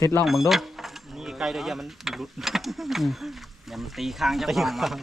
ติดลองเบิ่งดูนี่ใกล้ได้ยังมันหลุดอย่ามันตีค้างจะตีฟังข้าง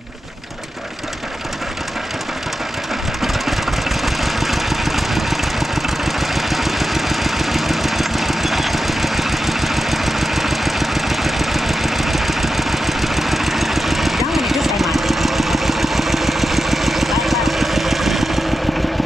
ยังมันคือเอามา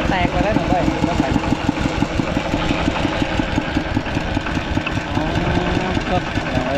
แตกไปแล้วหน่อยเว้ยต้องไปอ๋อก็เอาไว้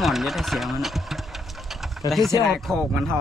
หมอนจะได้เสียงมัน ก็แต่คือเสีเสียยงงโขกมันทอ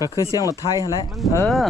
ก็คือเสียงรถไทยหั่นแหละเออ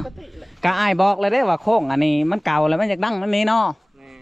กะอ้ายบอกเลยเด้ว่าโค้งอันนี้มันเก่าแล้วมันอยากดังมันนี้เนาะ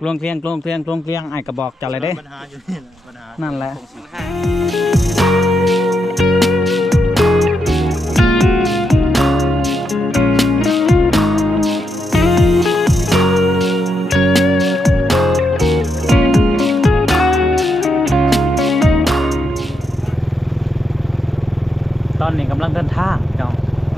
กลวงเกลียงกลวงเกลียงกลวงเกลียงอ้ายก็บอกเจ้าเลยเด้ปัญหาอยู่นี่แหละปัญหานั่นแหละ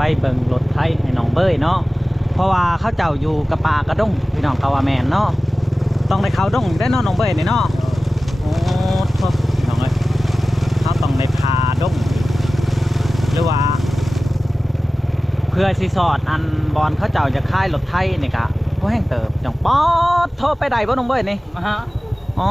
ไปเบิ่งรถไทยให้น้องเบ้ยเนาะเพราะว่าเขาเจ้าอยู่กระปากระดงพี่น้องกาวาแมนเนาะต้องในเขาดงได้เนาะน้องเบ้ยนี่เนาะโอ้ทบพี่น้องเอ้ยเขาต้องในพาดงหรือว่า เพื่อสิสอดอันบอลเขาเจ้าจะค่ายรถไทยนี่กะพวกแห้งเติบจังป๊อดโทษไปใดบ่น้องเบ้ยนี่มาฮะอ๋อ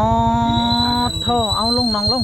โทษเอาลงน้องลง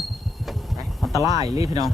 อันตรายรีพี่น้อง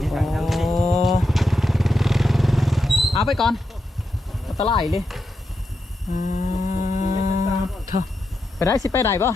นี่ทางทางนี้ โอ้ เอาไปก่อนอันตรายเลยอืมเถอะไปได้สิไปไหนป่ะ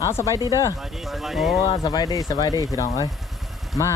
เอาสบายดีเด้อสบายดีสบายดีโอ้สบายดีสบายดีพี่น้องเอ้ยมา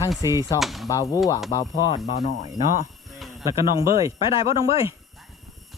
ทั้งสี่สองบาววัวบาวพอดบาวหน่อยเนาะแล้วก็น้องเบยไปได้ป่ะน้องเบย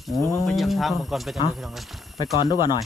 โอ้โอ้ไปเยี่ยมทางเมื่อก่อนไปจังเลยพี่น้องเลยไปก่อนดูบ่าหน่อย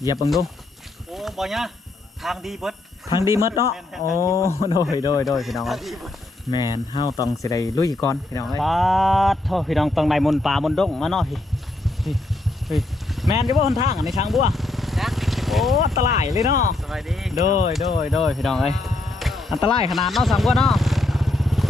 เหยียบเบังดูโอ้บอยเนี่ยทางดีเบิดทางดีหมดเนาะโอ้โดยโดยโดยพี่น้องเอ้ย แมนเฮาต้องสิได้ลุยก่อนพี่น้องเอ้ยปาดโทพี่น้องต้องได้มนต์ป่ามนต์ดงมาเนาะพี่พี่พี่แมนอยู่บ่หนทางอันในช้างบัวโอ้อันตรายเลยเนาะสบายดีโดยโดยโดยพี่น้องเอ้ยอันตรายขนาดเนาะช้างบัวเนาะ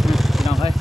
อืมพี่น้องเอ้ย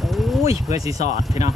โอ้ยเพื่อสิสอดพี่น้อง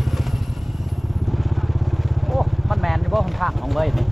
โอ้มันแมนอยู่บ่หนทางของเว้ยนี่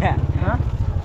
แหม่ฮะ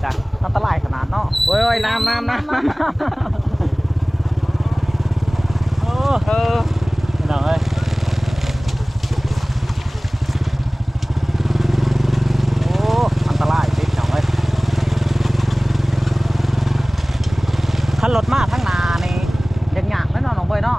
จากอันตรายขนาดเนาะโอ้ยน้ำน้ำน้ำน้ำ โอ้เออพี่น้องเอ้ยโอ้อันตรายจริงพี่น้องเอ้ยขันรถมาทั้งหนานี่เด็กหยากแน่นอนน้องเบ้ยเนาะ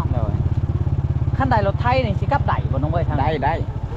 ขั้นใดรถไทยนี่สิกลับใดบนน้องเบ้ยทาง ได้ได้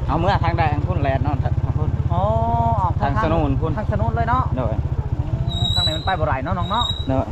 เอาเมื่อทางใดทางพุ่นแลนนอนทางพุ่น อ๋อออก ทางสนุนพุ่น ทางสนุนเลยเนาะ โดย อืมทางไหนมันไปบ่ไรเนาะน้องเนาะ โดย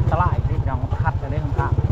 อันตรายจริงพี่น้องคัดไปเลยข้างๆ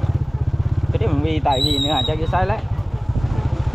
ก็ที่มันมีไตวีเนื้อจะอยู่ไซแล้ว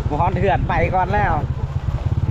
บุฮอนเถื่อนไปก่อนแล้ว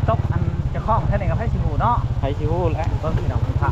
ตกอันจะคล้องแค่ไหนกับให้ชิบูเนาะไปชิวแล้วเบิ้งพี่น้องคุณพระ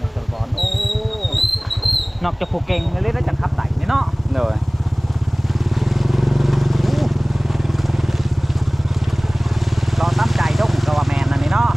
มันสะบอนโอ้นอกจากผูกเก่งเลยได้จังขับไต่นี่เนาะโดย รอตั้มใจดงกะว่าแมนอันนี้เนาะ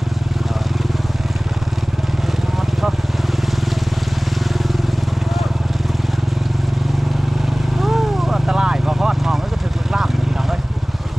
โอ้อันตรายพอพอดมองแล้วก็ถึงล่ามพี่น้องเลย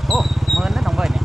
โอ้เมินได้น้องเว้ยเนี่ย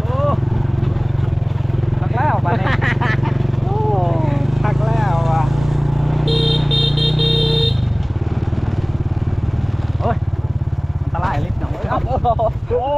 โอ้ตักแล้วไปนี่ โอ้ พักแล้วอะ โอ้ยอันตรายลิฟต์หน่อยครับโอ้ โห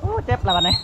โอ้เจ็บแล้วบัดนี้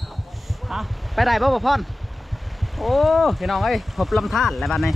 อ่ไปได้ป่ะบ่พ่อนโอ้พี่น้องเอ้ยพบลำธารแล้วบัดนี้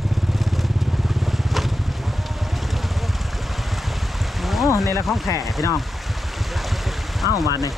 โอ้นี่แหละของแข่พี่น้องเอ้าบัดนี้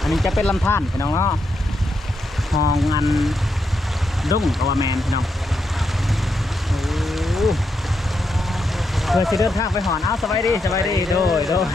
อันนี้จะเป็นลำธารพี่น้องเนาะห้องอันดุ้งกว่าแมนพี่น้องโอ้ เพื่อสิเดินทางไปหอนเอาสบายดีสบายดีโดยโดย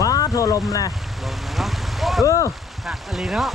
ฟ้าโทรลมเลยเออคักอะไรเนาะ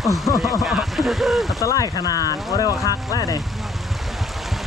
อันตรายขนาดว่าได้ว่าคักแล้วเนี่ย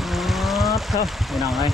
โอ้เถอะพี่น้องเอ้ย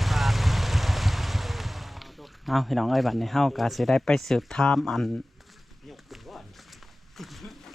เอาพี่น้องเอ้ยบัดนี้เฮาก็สิได้ไปสืบถามอัน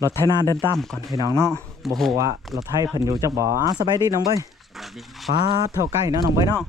รถไถนาเดินตามก่อนพี่น้องเนาะบ่ฮู้ว่ารถไถเพิ่นอยู่จักบ่อ้าวสบายดีน้องเบ้ยสวัสดีฟ้าเท่าใกล้เนาะน้องเบ้ยเนาะ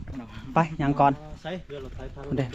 ไปยังก่อนใส่เรือรถไฟพาพุ่นเด้อ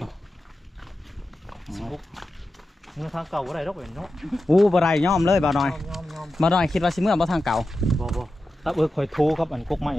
เมื่อทางเก่าก็ได้ดอกเห็นเนาะอู้บ่ได้ยอมเลยบ่น้อยยอมยอมบ่น้อยคิดว่าสิเมื่อบ่ทางเก่าบ่บ่ถ้าเบิกข่อยโทรครับอันกกใหม่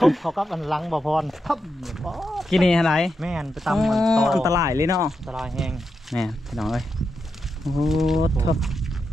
ทุบเขากับอันลังบ่พรทับบ่กินนี่หั่นไดแม่นไปตำมันต่ออันตรายเลยเนาะอันตรายแฮงแม่นพี่น้องเอ้ยโอ้โหเถอะ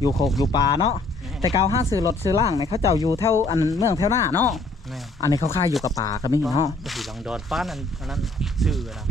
อยู่โคกอยู่ป่าเนาะแต่เก่าห้าซื้อรถซื้อล่างเนี่ยเขาเจ้าอยู่แถวอันเมืองแถวหน้าเนาะ แม่นอันนี้เขาค่ายอยู่กับป่าก็มีเนาะก็สิหลังดอนป้านอันอันนั้นชื่อนะ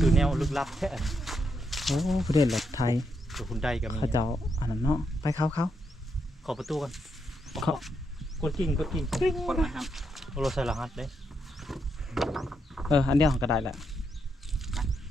ชื่อแนวลึกลับแท้อันโอ้ประเด็นรถไทยคือคุณใดก็มีเขาเจ้าอันนั้นเนาะไปเขาเขาขอประตูกันเขากดกิ่งกดกิ่งคนนะครับเอารถใส่รหัสเด้เอออันเดียวก็ได้แหละ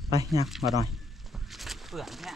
ไปยักมาหน่อยเปลือกเนี่ย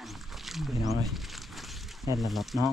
พี่น้องเลยแล่นละรถเนาะ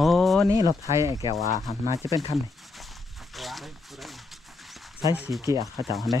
โอ้ นี่รถไทยไอ้แกว่าหันมาจะเป็นคันไหนใช้สีเกียร์เขาเจ้าหันได้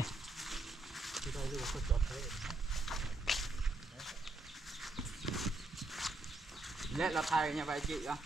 และรถไทยเนี่ยไปจีอะ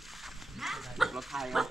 รถไทยอะ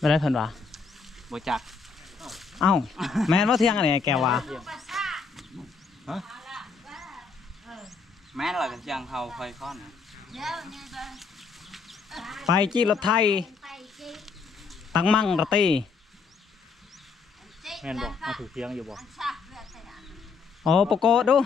ไม่ได้เพิ่นวะบจัก เอ้าแม่นว่าเที่ยงอะไรไอ้แกว่าแม่นเรากันเชียงเขาคอยค้อนนะไปจี้รถไทยตั้งมั่งระตีแม่นบอกมาถูกเทียงอยู่บ่โอ้ปะโกะดู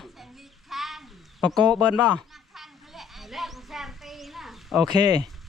ปะโกะเบิ้นบ่โอเค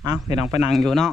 เอาพี่น้องไปนั่งอยู่เนาะ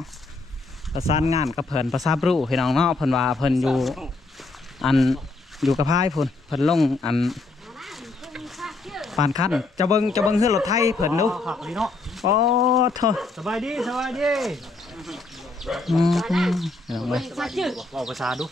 ประสานงานกับเพิ่นประสาบรู้พี่น้องเนาะเพิ่นว่าเพิ่นอยู่ อันอยู่กับพายพุ่นเพิ่นลงอันปานคันจะเบิ่งจะเบิ่งเฮือรถไทยเพิ่นดูหักดีเนาะโอ้โถสบายดีสบายดีอืมพี่น้องเว้ยบอกภาษาดู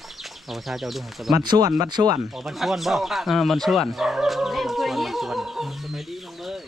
บอกภาษาเจ้าดูให้สบายบัดส่วนบัดส่วนออกบันส่วนบ่เออบัดส่วนส่วนบันส่วนสบายดีน้องเบ้ย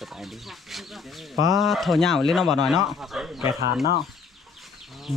สบายดีป้าโถเหย้าลิ้นน้องบ่หน่อยเนาะแกทานเนาะอื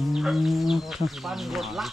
มโถปั้นรถลัก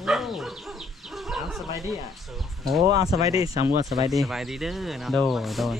โอ้เอาสบายดีอะโอ้เอาสบายดีสำรวจสบายดีสบายดีเด้อเนาะโดยโดย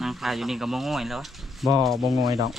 นางพาอยู่นี่ก็มองง่อยแล้วบ่บ่งอยดอก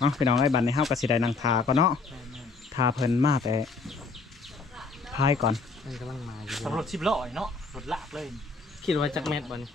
เนาะพี่น้องไอ้บัดในเฮาก็สิได้นั่งทาก่อนเนาะทาเพิ่นมาแต่พายก่อนกำลังมาอยู่สำรถสิบล้อเนาะรถลากเลยคิดว่าจักเม็ดบ่นี่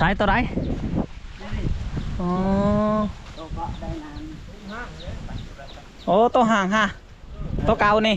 สายตัวใดอ๋อ โอ้ตัวห่างฮะตัวเก่านี่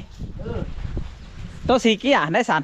ตัวสีเกียร์ได้สัน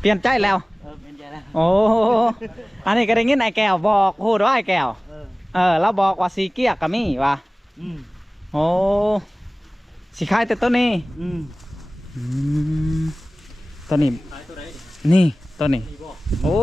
เปลี่ยนใจแล้วโอ้อันนี้ก็ได้ยินไอ้แก้วบอกพูดว่าไอ้แก้วเออเราบอกว่าสีเกียร์ก็มีว่ะอืมโอ้สีขายแต่ตัวนี้อืมตัวนี้นี่ตัวนี้โอ้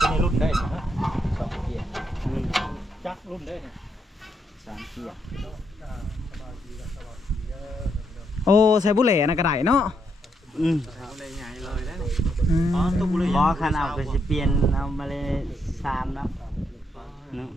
ตัวนี้รุ่นได้นะฮะสองเกียร์ จักรุ่นได้เนี่ยสามเกียโอ้ใส่บุหรี่นะกระไดเนาะอืมเลยใหญ่เลยนี่อืมอ๋อตัวบุหรี่บ่คันเอาก็สิเปลี่ยนเอามาเลยสามแล้วเนาะ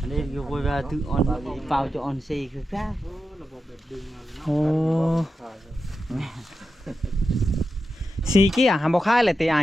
อันนี้อยู่คุยว่าถึงออนเปล่าจะออนซีคือครับโอ้สีกียร์หามบอกค่ายเลยตีไอ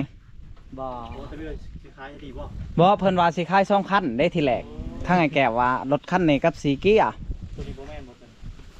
บ่โอ้ตะเบียสิขายดีบ่บ่เพิ่นว่าสิขายสองคันได้ทีแรกทั้งไอ้แก้วว่ารถคันนี้กับสีเกียร์ตัวนี้บ่แม่นบ่ตัวนี้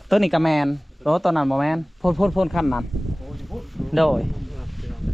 ตัวนี้ก็แมนรถตัวนั้นบ่แมนพ่นพ่นพ่นคันนั้นโอ้สิพูดโดย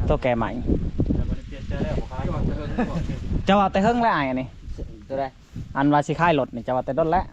ตัวแก่ใหม่แต่บ่ได้เปลี่ยนใจแล้วบ่ขายก่อนจะว่าแต่เฮิงแล้วไอ้ายอันนี้ตัวใดอันว่าสิขายรถนี่จะว่าแต่ต้นแล้ว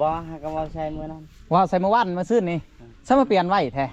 บ่หาก็บ่ใช้มื้อนั้นว่าใส่เมื่อวานมาซื้อนี่ซะมาเปลี่ยนไว้แท้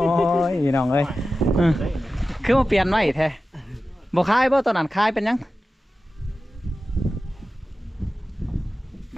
โอ้ยพี่น้องเอ้ยอืมคือมาเปลี่ยนไว้แท้ บ่ขายบ่ตัวนั้นขายเป็นหยัง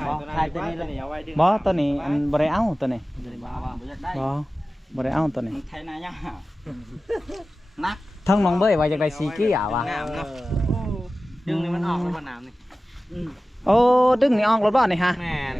บ่ขายตัวนี้แล้วเอาไว้ดึงบ่ตัวนี้อันบ่ได้เอาตัวนี้ตัวนี้บ่เอาบ่อยากได้บ่บ่ได้เอาตัวนี้มันไทยนายากนักทั้งน้องเบ้ยว่าอยากได้สีเกียร์ว่ะงามเนาะดึงนี่มันออกแล้วบ่น้ำนี่อโอ้ดึงนี่ออกรถบ่นี่ฮะแม่น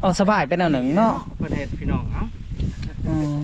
โอ้สบายเป็นแนวหนึ่งเนาะประเทศพี่น้องเอ้า อืม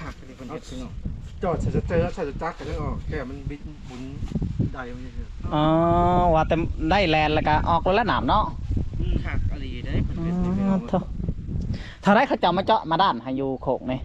ขัก เป็นคนเฮ็ดพี่น้องจอดใส่จะเจอใส่จะจักกันแล้วออกแค่มันบิดบุนใดมันเฉยอ๋อว่าแต่ได้แลนด์แล้วก็ออกรถแล้วหนามเนาะขักอะไรได้มันอ๋เป็นพี่น้อองเท่าเท่าไรเขาจะมาเจาะมาด้านให้อยู่โขกนี่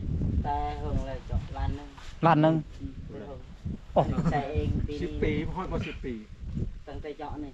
แต่หึงเลยจบล้านหนึงล้านหนึง โอ้ ใส่เองปีสิบนี้ปีฮอดมาสิบปีตั้งแต่เจาะนี่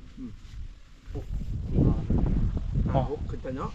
หาหกขึ้นไปเนาะ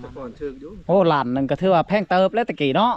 แต่ก่อนเชิงอยู่โอ้ล้านหนึงก็ถือว่าแพงเติบแล้วตะกี้เนาะ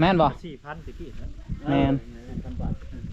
แม่นบ่ สี่พันตะกี้นะแม่น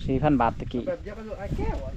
สี่พันบาทตะกี้ แบบเดียวกันเลยไอ้แก้วอะ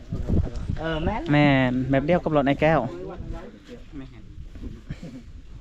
เออแม่นแม่นแบบเดียวกับรถในแก้ว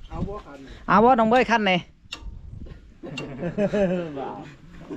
เอาบ่คันเอาว่าน้องเบ้ยคันนี่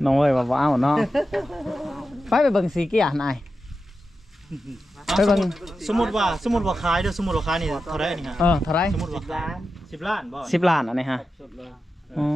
น้องเบ้ยว่าบ่เอาเนาะ ไปไปเบิ่งสีเกียร์นาย ไปเบิ่ง สมมุติว่าสมมุติว่าขายเด้อสมมุติว่าขายนี่เท่าไหร่นี่ฮะเออเท่าไหรสมมุติว่าขายสิบล้านบ่สิบล้านอันนี้ฮะสุดเลยอ๋อ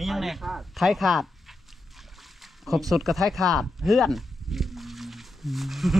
มียังไงมียังไงไทยขาดครบสุดก็ไทยขาดเพื่อน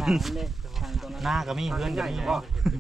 ทางนั้นเลยทางตัวนั้นหน้าก็มีเพื่อนก็มีบ่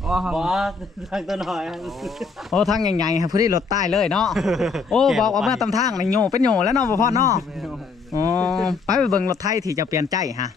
อ๋อบอสทางตัวหน่อยโอ้ทางใหญ่ๆครับผู้ที่รถใต้เลยเนาะโอ้บอกว่าเมื่อตำทางนี่โยเป็นโยแล้วเนาะบ่พ่อเนาะอ๋อไปไปเบิ่งรถไทยที่จะเปลี่ยนใจฮะ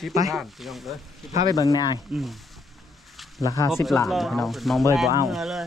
สิบไปล้านพี่น้องเอ้ยพาไปเบิ่งในไอายราคาสิบล้านพี่น้องน้องเบยบ่เอาเลย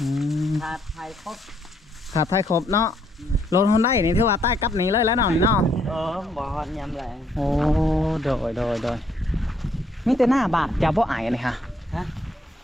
อืมขาดไทยครบขาดไทยครบเนาะ รถฮอนได้นี่ถือว่าใต้กับนี้เลยแล้วเนาะนี่เนาะเออบอสยำแรงโอ้โดยโดยโดยมีแต่หน้าบาดจะบ่อายนี่ฮะฮะ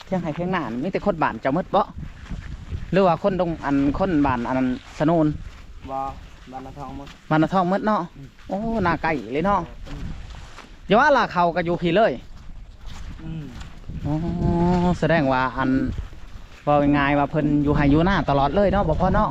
เที่ยงให้เที่ยงหน้านี่มีแต่คนบานจะมืดบ่หรือว่าคนดงอันคนบานอันนั้นสนูนบอสบานนาทองหมดบานนาทองมืดเนาะโอ้หน้าไก่เลยเนาะอย่าว่าล่ะเขาก็อยู่พี่เลยอืมอ๋อแสดงว่าอันว่าง่ายๆว่าเพิ่นอยู่ไห้อยู่หน้าตลอดเลยเนาะบ่พ่อเนาะ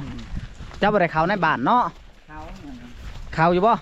เจ้าบ่ได้เข้าในบ้านเนาะเขาเข้าอยู่บ่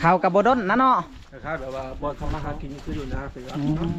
เข้ากับบ่ดนนะเนาะคล้ายๆแบบว่าบอลทำมาหากินคืออยู่นะคือเอาเนาะ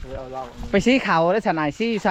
เลยเอาเหล้าไปซีเขาแล้วฉนายซีไซ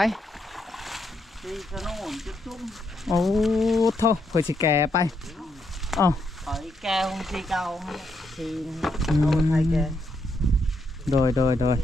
ตีสนุนจุ๊บจุ๊บโอ้โทเพิ่นสิแก่ไปอ๋อขอยแก้วสีเก่าสีอืมเอาไทยแกโดยโดยโดย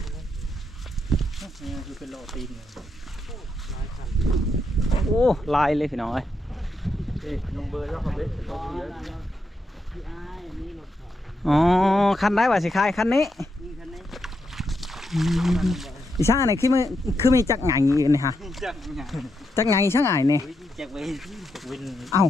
นี่คือเป็นโลตีนโอ้ลายเลยพี่น้องเอ้ยเอ๊ะน้องเบอร์แล้วเขาเบ็ดเขาเยอะพี่อ้ายนี่รถเขาอ๋อ คันได้ว่าสิขายคันนี้นี่คันนี้อีช่างอันไหนคือมันคือมีจักไงอยู่นี่ฮะจักรยานจักไงช่างไงนี่จักรวินวินเอ้า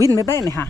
วินแบบได้นี่ฮะ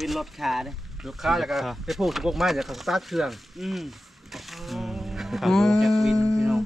วินรถขาเด้ลูกค้าอยากจะไปพูดกับพวกไม้อยากจะสตาร์ทเครื่องอืมขับรถจากวินพี่น้อง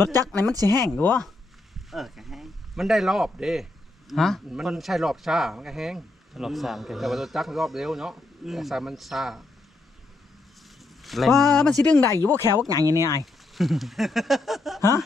รถจักรนี่มันสิแห้งอยู่วะเออกระแห้งมันได้รอบเด้ ฮะ มันใช่รอบช้ามันก็แห้ง รอบสามกันแต่ว่ารถจักรรอบเร็วเนาะแต่สายมันช้าว่ามันสิดึงได้อยู่บ่แขวว่าไงนี่ไอ้ฮะ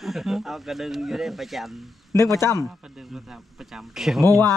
เอากระดึงอยู่ได้ประจนึกประจำกระดึงประจำประจำบ่ว่า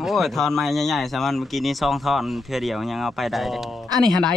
โอ้ยทอนไม้ใหญ่ๆสามันเมื่อกี้นี้ซองทอนเทื่อเดียวยังเอาไปได้เลยอันนี้หันใด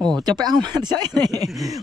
โอ้จะไปเอามาใช่นี่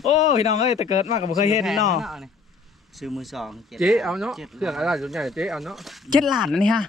โอ้พี่น้องเอ้ยแต่เกิดมาก็บ่เคยเห็นเนาะ ซื้อมือสองจ็ดเจ๊เอาเนาะจ็ดเครื่องอะไรส่วนใหญ่เจ๊เอาเนาะเจ็ดล้านอันนี้ฮะ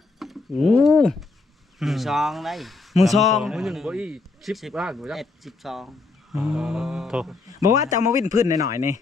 โอ้มือสองได้มือซองมือหนึ่งบ่อีชิปสิบล้านอยู่จ้ะเอ็ดสิบสองโทบอกว่าจะเอามาวิ่นพื้นหน่อยๆนี่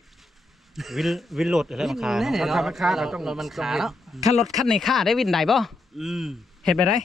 วินวินโหลดอะไรมันขายมันทำมันค้าก็ต้องมันต้องขาเห็นแล้วคันรถคันในค่าได้วิ่นได้บ่อืมเห็นไปได้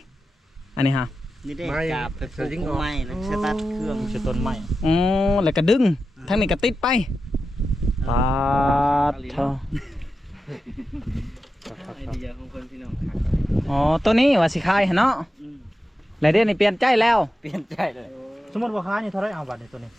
อันนี้ฮะนี่ได้กาบไปปลูกไม้แล้วสตาร์ทเครื่องชื่อต้นไม้อ๋อแล้วก็ดึงทั้งนี้ก็ติดไป ปาดเถอะไอเดียของคนพี่น้องอ๋อตัวนี้ว่าสิขายหั่นเนาะอืมแล้วเดี๋ยวนี้เปลี่ยนใจแล้ว เปลี่ยนใจเลยสมมติว่าขายนี่เท่าไรเอาบัตรในตัวนี้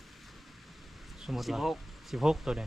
สมมติสิบว่าหกสิบหกตัวนี้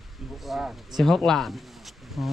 16ล้านอ๋อ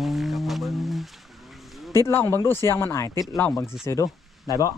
ติดล่องเบิ่งดูเสียงมันอาย ติดล่องเบิ่งซื่อๆดู ได้บ่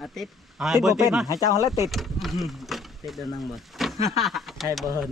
อาทิตย์อ่าติดเบิบ่ร์เป็ตินดนะให้เจ้าหั่นแหล้วติด ติดเดินนั่งเบิร์นให้เบิร์น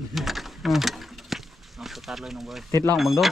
เอาสตาร์ทเลยน้องเบิร์ดติดล่องเบิ่งดู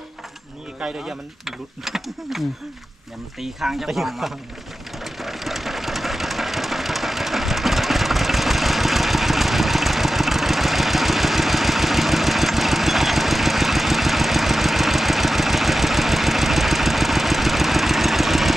นี่ใกล้เดี๋ยวอย่ามันหลุดอย่ามันตีค้างเจะตีฟังข้าง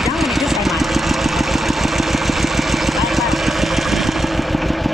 ยังมันคือสองหมา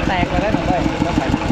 แตกไปแล้วหนึ่งเลยรถไฟ ก็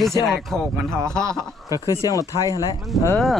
คือเสีเสียยงงโคกมันท้อก็คือเสียงรถไทยนั่นแหละเออ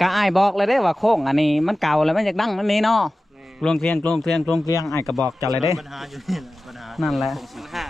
กะอ้ายบอกเลยเด้ว่าโค้งอันนี้มันเก่าแล้วมันอยากดังนั่นนี่เนาะกลวงเกลียงกลวงเกลียงกลวงเกลียงอ้ายก็บอกเจ้าเลยเด้ ปัญหาอยู่นี่แหละปัญหานั่นแหละปัญหา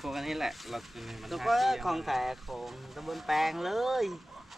พวกอันนี้แหละเราตัวตัวก็ของแต่ของตะบนแปลงเลย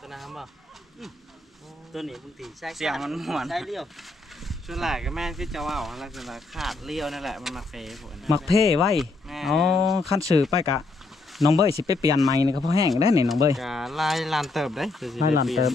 ตัวน้ำบ่ตัวนี้บางทีใช่เสียงมันม่วน ใช่เรียวส่วนหลายก็แม่นที่จะว่าลักษณะขาดเลี้ยวนั่นแหละมันมาเฟยผลมักเพ่ไว้แม่อ๋อคันสื่อไปกะ น้องเบยสิไปเปลี่ยนใหม่นี่ก็พอแห้งได้นี่น้องเบยกะลายลานเติบได้ลายลานเติบ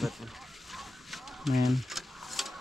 แมน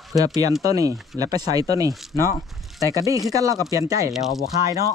เพื่อเปลี่ยนตัวนี้แล้วไปใส่ตัวนี้เนาะแต่ก็ดีคือกันเราก็เปลี่ยนใจแล้วบ่คายเนาะ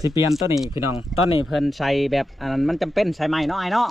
สิเปลี่ยนตัวนี้พี่น้องตอนนี้เพิ่นใส่แบบอันนั้นมันจำเป็นใส่ใหม่เนาะไอ้เนาะ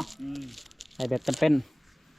ใส่แบบจำเป็น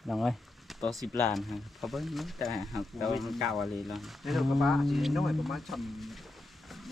น้องเอ้ยตัวสิบล้านครับเขาเบิ้งนี่แต่หักแต่ว่ามันเก่าอะไรแล้วในรถกระบะสีน้อยประมาณชำ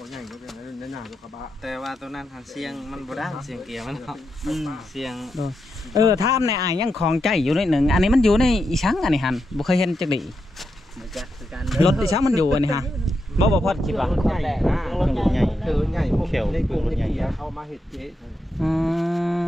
บ่ใหญ่ก็เป็นในหน้ารถกระบะแต่ว่าตัวนั้นหันเสียงมันบ่ดังเสียงเกียร์มันเนาะเสียงเออถ้ามในอายยังของใจอยู่นิดหนึ่งอันนี้มันอยู่ในอีชังอันนี้หันบ่เคยเห็นจักดิมันจะคือการรถอีชังมันอยู่อันนี้ฮะบ่บ่พอดคิดว่าใหญ่นะใหญ่คือใหญ่พวกในกลุ่มในเกียร์เขามาเห็ดเจ๊อื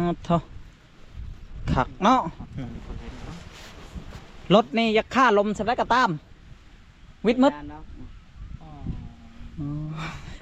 อโทขักเนาะรถนี่อยักค่าลมสำได้ก็ตามวิทย์มึด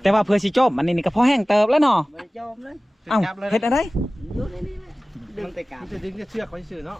แต่ว่าเพื่อสิจบอันนี้นี่ก็พอแห้งเติบแล้วเนาะไม่จมเลยเอ้าเฮ็ดอะไรอยู่ในนี้แหละดึงแต่กามันจะดึงเชือกไว้ซื่อเนาะ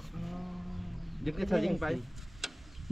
ดึงก็เธอยิงไป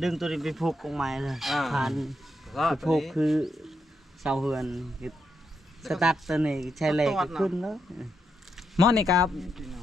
ดึงตัวนี้ไปผูกกงไม้เลยอ่า ผ่านก็ผูกคือเสาเฮือนคือสตาร์ทตัวนี้ใช้แรงขึ้นแล้วหมอนี่ก็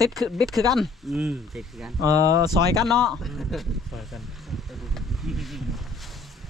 ติดคือบิดคือกัน อืมติดคือกัน เออซอยกันเนาะเปิดกัน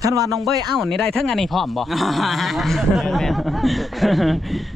คันว่าน้องเบ้ยเอ้านี่ได้ทั้งอันนี้พร้อมบ่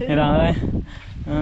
นี่น้องเอ้ยเอ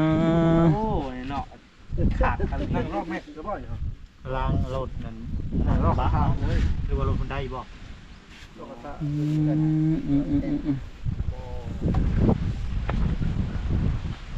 อโอ้ยเนาะขาดกันนั่งรอบแม็กก็บ่อยเหรอล้างรถนั่นนั่งรอบบ้าข้างเลยหรือว่ารถคนได้บ่อืมอืมอืมอืมอืม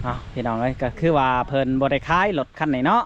เอาพี่น้องเอ้ยก็คือว่าเพิ่นบ่ได้ขายรถคันนี้เนาะ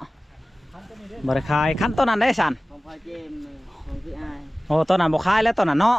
บ่ได้ขายคันต้นนั้นได้สั่นของพ่อเจมส์ของพี่อายโอ้ต้นนั้นบ่ขายแล้วต้นนั้นเนาะ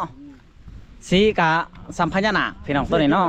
สีกะสัมพญานาคพี่น้องต้นนี้เนาะ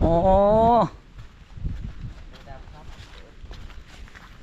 โอ้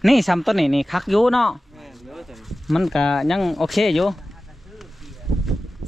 นี่ซ้ำต้นนี้นี่คักอยู่เนาะมันก็ยังโอเคอยู่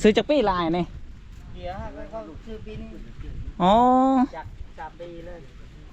ซื้อจากปีลายนี่เกียร์ก็ชื่อปีนี้อ๋อจากสามปีเลย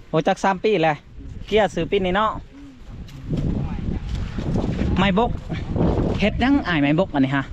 โอ้จากสามปีเลยเกียร์ซื้อปีนี้เนาะไม่บกเฮ็ดยังอายไม่บกอันนี้ฮะ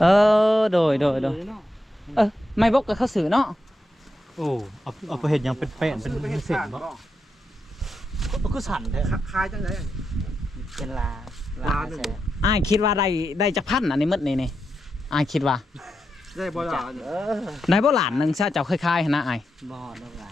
เออโดยโดยโดยเออไม่บกก็เขาซื้อเนาะโอ้เอาเอาไปเห็ดหยังเป็นแป้นเป็นไปเห็ดเส้นสานบ่บ่ก็คือสั่นแท้คายจังไดเป็นลาลาหนึ่งแสนอายคิดว่าได้ได้จักพันอันนี้หมดนี่นี่อายคิดว่า ได้บ่ล่ะเออได้บ่หลานหนึงซะเจ้าคล้ายๆนะอายบ่อดอกหลา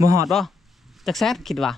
บ่ฮอดบ่จักแสนคิดว่า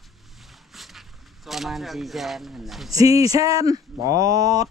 ประมาณสี่แสนเห็นไหมสี่แสนบ่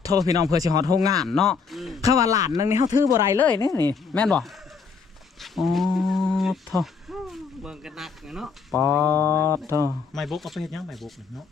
โทรพี่น้องเพื่อสิฮอดโรงงานเนาะอืมข้าว่าหลานหนึงนี่เฮาถือบ่ได้เลยนี่นี่แม่นบ่อ๋อโทเบิ่งกันหนักเนาะปอดโทไม่บกเอาไปเห็ดหยังไม่บกนี่เนาะ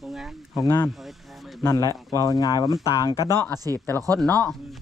โรงงานโรงงาน เขาไปทำนั่นแหละว่าง่ายๆว่ามันต่างกันเนาะอาชีพแต่ละคนเนาะอืม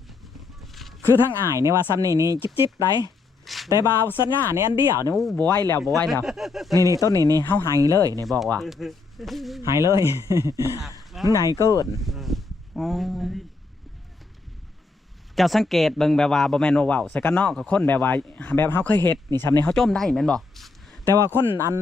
คือทั้งอายนี่ว่าซ้ำนี่นี่จิบจิบได้แต่บาวสัญญานี่อันเดียวนี่อู้บ่ไหวแล้วบ่ไหวแล้ว นี่นี่ต้นนี้นี่เฮาใหายเลยนี่บอกว่าใหายเลยมันใหญ่เกินอ๋อเจ้าสังเกตเบิ่งแบบว่าบ่แม่นว่าเว้าใส่กันเนาะกับคนแบบว่าแบบเฮาเคยเฮ็ดนี่ซ้ำนี่เฮาจมได้แม่นบ่แต่ว่าคนอัน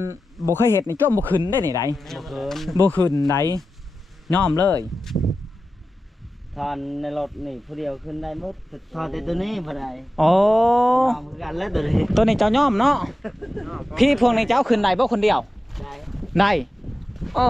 บ่เคยเฮ็ดนี่จมบ่ขึ้นได้นี่ไดบ่เกินบ่ขึ้นไดยอมเลยทอนในรถนี่ผู้เดียวขึ้นได้หมดทอนแต่ตัวนี้บ่ได้โอ้เอาเหมือนกันแล้วตัวนี้ตัวนี้เจ้าย่อมเนาะพี่พวกนี้เจ้าขึ้นได้บ่คนเดียวได้ได้ โอ้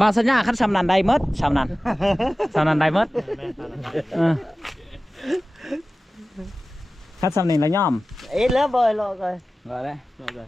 มาสัญญาคันสำนันได้หมดสำนันสำนันได้หมดแม่ตาละเออคันสำนีละย่อมเอ้ยแล้วบ่อยโลกเลยว่าได้โลกเลย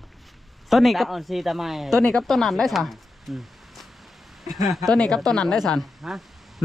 ตัวนี้กับตาอ่อนซีตาไม้ตัวนี้กับตัวนั้นได้สันอืมตัวนี้กับตัวนั้นได้สันฮะ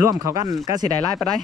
ร่วมเขากันก็สิได้ไล่ไปได้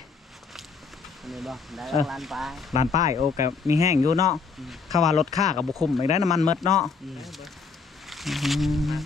อันนี้บ่ได้เออล้านปลายลานป้ายโอ้ก็มีแห้งอยู่เนาะอืมเขาว่ารถค่ากับบุคุมอีกได้น้ำมันหมดเนาะอืมอืม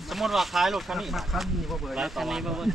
สมมติว่าขายรถคันนี้มาคันนี้บ่เบิดแล้วตอนนี้บ่เว้ย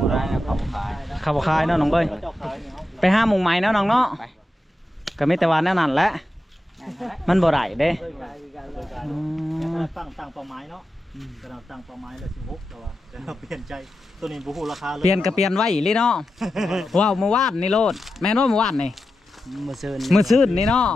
บ่ได้นะเขาบ่ขายเขาบอกขายเนาะน้องเบ้ยเจ้าขายนี่เอาไปห้าโมงใหม่เนาะน้องเนาะก็ไม่แต่ว่าแน่นั่นแหละมันบ่ได้เด้เคยขายคือกันเลยอืมตั้งตั้งเป้าหมายเนาะกำลังตั้งเป้าหมายแล้วสิบหกแต่ว่าแต่เราเปลี่ยนใจตัวนี้บูฮูราคาเลยเปลี่ยนก็เปลี่ยนไว้อีหเลยเนาะว้าวเมื่อวานนี่โลดแม่นว่าเมื่อวานนี่มือซื่นมื้อซื่นนี่เนาะ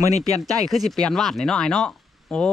มื้อนี้เปลี่ยนใจคือสิเปลี่ยนวาดนี่เนาะอ้ายเนาะ โอ้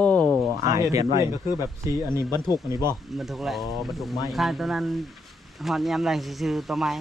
อ้ายเปลี่ยนไว้เปลี่ยนก็คือแบบซีอันนี้บรรทุกอันนี้บ่มันถูกแหละอ๋อบรรทุกไม้ขายตัวนั้นหอดยามแรงสิซื้อตัวไม้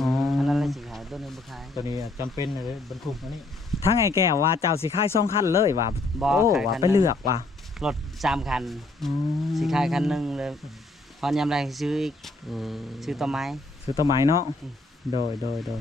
อ๋ออันนั้นเลยสิขายตัวนี้บ่ขายตัวนี้จำเป็นเลยบรรทุกอันนี้ทั้งไอ้แก้วว่าเจ้าสิขายสองคันเลยว่าบ่โอ้ขายว่าคันไปเลือกว่ะรถสามคันสิขายคันหนึงเลยหอดยามแรงสิซื้ออีกซื้อตัวไม้ซื้อต้นไม้เนาะอืมโดยโดยโดย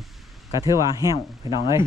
ก็ถือว่าแห้วพี่น้องเอ้ย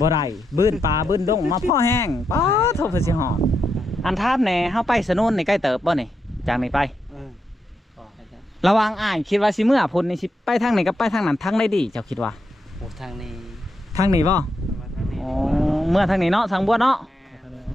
บ่ได้บื้นปลาบื้นดงมาพ่อแห้งป้าโทษสิหอด อันทาบแหน่เฮาไปสนุนนี่ใกล้เติบบ่นี่จากนี้ไปเออระวังอ้ายคิดว่าสิเมื่อพุ่นนี่สิไปทางไหนก็ไปทางนั้นทางได้ดีเจ้าคิดว่าโอ้ทางนี้ทางนี้บ่ว่าทางนี้อ๋อเมื่อทางนี้เนาะทางบัวเนาะ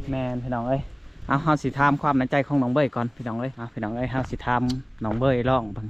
แม่นพี่น้องเอ้ยเอาเฮาสิถามความในใจของน้องเบยก่อนพี่น้องเอ้ยเอาพี่น้องเอ้ยเฮาสิถามน้องเบยลองเบิ่ง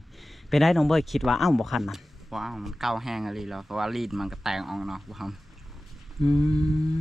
เป็นได้น้องเบยคิดว่าเอ้าบ่คันนั้นว้าวมันเก้าแห้งอะไรแล้วเพราะว่ารีดมันก็แตงออกเนาะว้าวอืม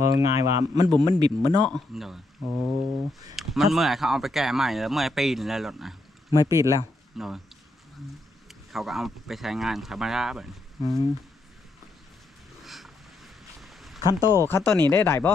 ว่าง่ายว่ามันบุ่มมันบิ่มมันเนาะเดี๋ยวโอ้มันเมื่อยเขาเอาไปแก้ใหม่แล้วเมื่อยปีนเลยรถนะไม่ปิดแล้วเดี๋ยวเขาก็เอาไปใช้งานธรรมดาแบบนี้อืมคันโตคันโตนี่ได้ได้บ่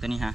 ตัวนี้ฮะ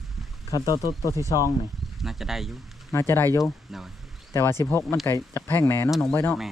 คันโตตัวตัวที่ซองนี่น่าจะได้อยู่น่าจะได้อยู่เดี๋ยวแต่ว่า 16 มันก็จักแพงแหน่เนาะน้องเบยเนาะแม่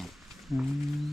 อืม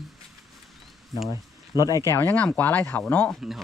น้อยรถไอ้แก้วยังงามกว่าไล่เถาเนาะเดี๋ยว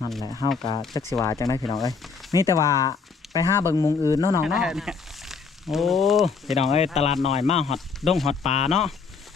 นั่นแหละเฮากะจักสิว่าจังได้พี่น้องเอ้ยมีแต่ว่าไปหาเบิ่งมุงอื่นเนาะน้องเนาะโอ้พี่น้องเอ้ยตลาดน้อยมาฮอดดงฮอดปลาเนาะ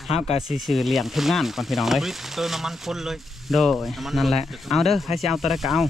เฮากะสิซื้อเลี้ยงทีมงานก่อนพี่น้องเอ้ยเติมน้ำมันพ่นเลยโดยน้ำมันนั่นแหละรถเอาเด้อใครสิเอาตัวใดก็เอา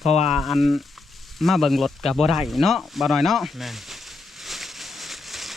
เพราะว่าอันมาเบิ่งรถก็บ่ได้เนาะบ่น้อยเนาะแม่น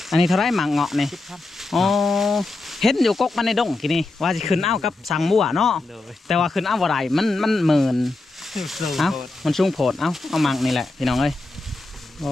อันนี้เท่าไรหมังเงาะนี่คิดครับอ๋อ เห็นอยู่กกมันในดงทีนี่ว่าสิขึ้นเอากับสังบัวเนาะเดี๋ยวแต่ว่าขึ้นเอาบ่ได้มันมันหมื่นสูงเอ้าโคตรมันสูงโผดเอ้าเอามังนี่แหละพี่น้องเอ้ยโอ้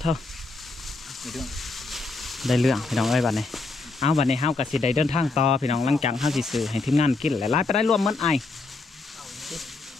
เถอะมีเรื่องได้เรื่องพี่น้องเอ้ยบัดนี้เอาบัดนี้เฮาก็สิได้เดินทางต่อพี่น้องหลังจากเฮาสิซื้อให้ทีมงานกินหลายๆไปได้รวมเหมือนไอ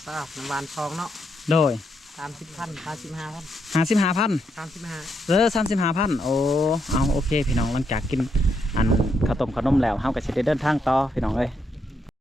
ป้าน้ำหวานทองเนาะโดย 30,000 55,000 55,000 35เออ35,000โอ้เอาโอเค พี่น้องหลังจากกินอันข้าวต้มขนมแล้วเฮาก็สิได้เดินทางต่อพี่น้องเอ้ย